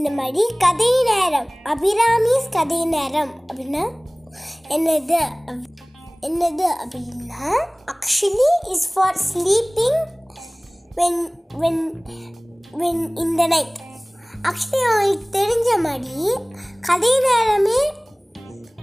இந்த மாதிரி கதை நேரம் அபிராமிஸ் கதை நேரம் அப்படின்னா என்னது? அப்- என்னது அப்படின்னா actually is for sleeping when when when இந்த நைட் ஆக்சுவலி அவங்களுக்கு தெரிஞ்ச மாதிரி கதை நேரமே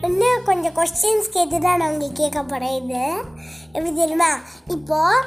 வந்து கொஞ்சம் கொஸ்டின்ஸ் கேட்டு தான் நான் உங்களுக்கு கேட்க போகிறேன் இது. எப்படி தெரியுமா? இப்போது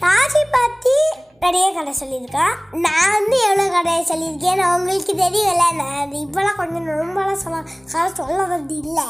ராஜி பார்த்து பெரிய கதை சொல்லியிருக்கான் நான் வந்து எவ்வளோ கதையை சொல்லியிருக்கேன்? நான் உங்களுக்கு தெரியல. நான் அது இப்போலாம் கொஞ்சம் ரொம்பலாம் சொல்ல கதை சொல்ல வந்து இல்லை.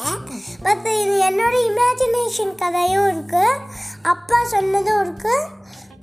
பட் இது என்னோட இமேஜினேஷன் கதையும் இருக்குது அப்பா சொன்னதும் இருக்குது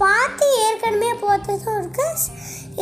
பார்த்து ஏற்கனவே பார்த்ததும் இருக்குது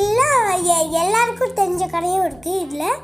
இல்லை எல்லாருக்கும் தெரிஞ்ச கதையும் இருக்குது இதில்.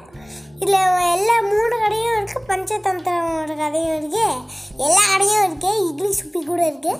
இதில் எல்லா மூணு கடையும் இருக்குது பஞ்சதந்திரமோட கதையும் இருக்குது எல்லா கடையும் இருக்குது இட்லி சுப்பி கூட இருக்குது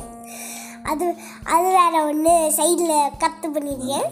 அது அது வேற ஒன்று சைடில் கத்து பண்ணியிருக்கேன்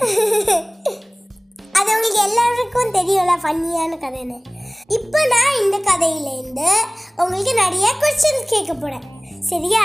அது உங்களுக்கு எல்லாருக்கும் தெரியும்ல ஃபன்னியான கதைன்னு. இப்போ நான் இந்த கதையிலேருந்து உங்களுக்கு நிறைய கொஸ்டின்ஸ் கேட்க போகிறேன் சரியா?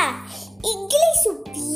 இட்லி சுப்பி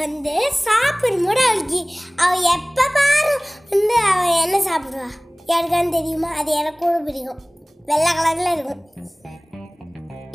வந்து சாப்பிடும்போது அவளுக்கு அவள் எப்போ பாரு வந்து அவள் என்ன சாப்பிடுவா? யாருக்கான்னு தெரியுமா? அது எனக்கு கூட பிடிக்கும். வெள்ளை கலரில் இருக்கும்.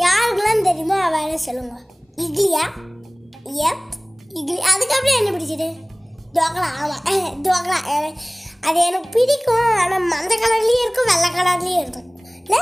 யாருக்கெல்லாம் தெரியுமோ அவள் என்ன சொல்லுங்க. இட்லியா? எப் இட்லி அதுக்கப்புறம் என்ன பிடிச்சது? துவக்கலா ஆமாம் துவக்கலா அது எனக்கு பிடிக்கும். ஆனால் மஞ்சள் கலர்லேயும் இருக்கும் வெள்ளை கலர்லேயும் இருக்கும். இல்லை?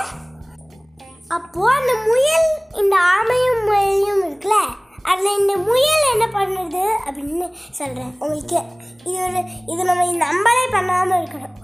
அப்போது அந்த முயல் இந்த ஆமையும் முயலையும் இருக்குல்ல அதில் இந்த முயல் என்ன பண்ணுது அப்படின்னு சொல்கிறேன் உங்களுக்கு இது ஒரு இது நம்ம நம்மளே பண்ணாமல் இருக்கணும்.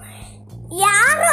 யாரோ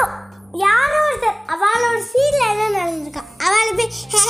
யாரோ ஒருத்தர் அவளோட சீரில் என்ன நடந்திருக்கா? அவளை போய் "ஹே,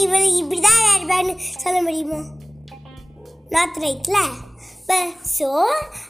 இவள் இப்படி தான் இருப்பான்னு சொல்ல முடியுமா? நாட் ரைட்ல ஸோ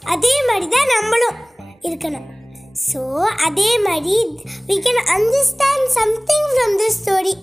அதே மாதிரி தான் நம்மளும் இருக்கணும். ஸோ அதே மாதிரி we can understand something from this story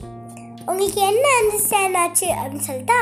உங்களுக்கு என்ன அண்டர்ஸ்டாண்ட் ஆச்சு அப்படின்னு சொல்லிட்டா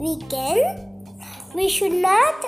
we can we should not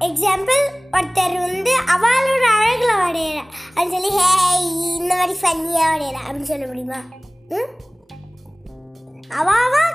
example ஒருத்தர் வந்து அவளோட அழகில் வரையிற. அப்படின்னு சொல்லி ஹே இந்த மாதிரி ஃபன்னியாக வரையிற. அப்படின்னு சொல்ல முடியுமா? ம்?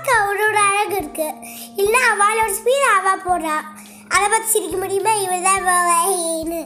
பார்க்க அவளோட அழகு இருக்கு. இல்லை அவளோட ஸ்பீட் அவா போடுறா அதை பார்த்து சிரிக்க முடியுமா? இவள் தான் வேன்னு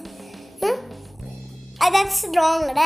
தட்ஸ் ராங்கட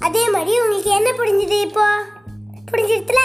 அதே மாதிரி உங்களுக்கு என்ன புரிஞ்சுது இப்போ? புரிஞ்சிருத்துல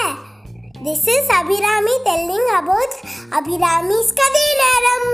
this is Abhirami telling about Abhirami's கதை நேரம்.